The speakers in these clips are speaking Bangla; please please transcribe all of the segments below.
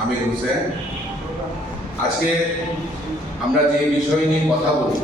আমির হোসেন। আজকে আমরা যে বিষয় নিয়ে কথা বলি,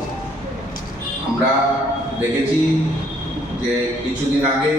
আমরা দেখেছি যে কিছুদিন আগে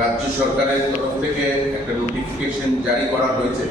রাজ্য সরকারের তরফ থেকে একটা নোটিফিকেশন জারি করা হয়েছে,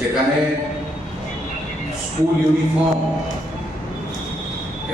যেখানে স্কুল ইউনিফর্ম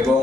এবং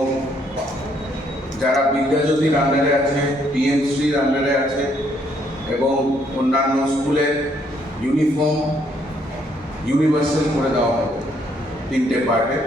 যারা বিদ্যাজ্যোতির আন্ডারে আছে পিএমসির আন্ডারে আছে, এবং অন্যান্য স্কুলের ইউনিফর্ম ইউনিভার্সাল করে দেওয়া হবে তিনটে পার্টে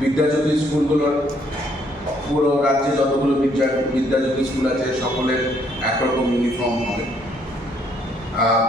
বিদ্যাজ্যোতি স্কুলগুলোর পুরো রাজ্যে যতগুলো বিদ্যা বিদ্যাজ্যোতি স্কুল আছে, সকলের একরকম ইউনিফর্ম হবে।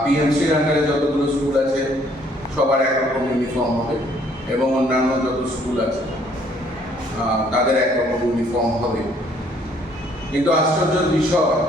পিএমসির আন্ডারে যতগুলো স্কুল আছে, সবার একরকম ইউনিফর্ম হবে, এবং অন্যান্য যত স্কুল আছে তাদের একরকম ইউনিফর্ম হবে। কিন্তু আশ্চর্যের বিষয়,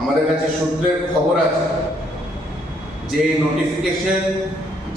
আমাদের কাছে সূত্রের খবর আছে যে নোটিফিকেশন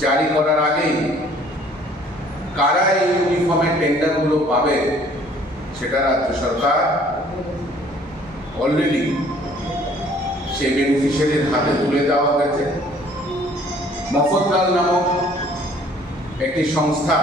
জারি করার আগেই কারা এই ইউনিফর্মের টেন্ডারগুলো পাবে সেটা রাজ্য সরকার অলরেডি সে বেনিফিশিয়ারির হাতে তুলে দেওয়া হয়েছে। মফতলাল নামক একটি সংস্থা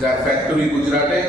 যার ফ্যাক্টরি গুজরাটে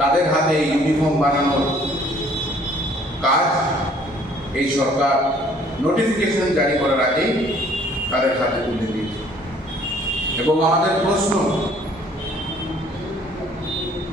তাদের হাতে ইউনিফর্ম বানানোর কাজ এই সরকার নোটিফিকেশন জারি করার আগেই তাদের হাতে তুলে দিয়েছে। এবং আমাদের প্রশ্ন,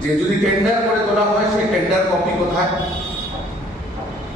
যে যদি টেন্ডার করে তোলা হয়, সেই টেন্ডার কপি কোথায়?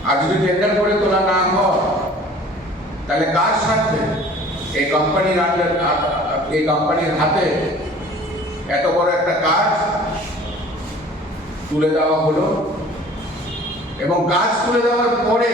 আর যদি টেন্ডার করে তোলা না হয়, তাহলে কার সাথে এই কোম্পানির আন্ডার এই কোম্পানির হাতে এত বড় একটা কাজ তুলে দেওয়া হলো। এবং গাছ তুলে দেওয়ার পরে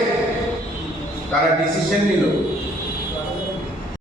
তারা ডিসিশন নিল।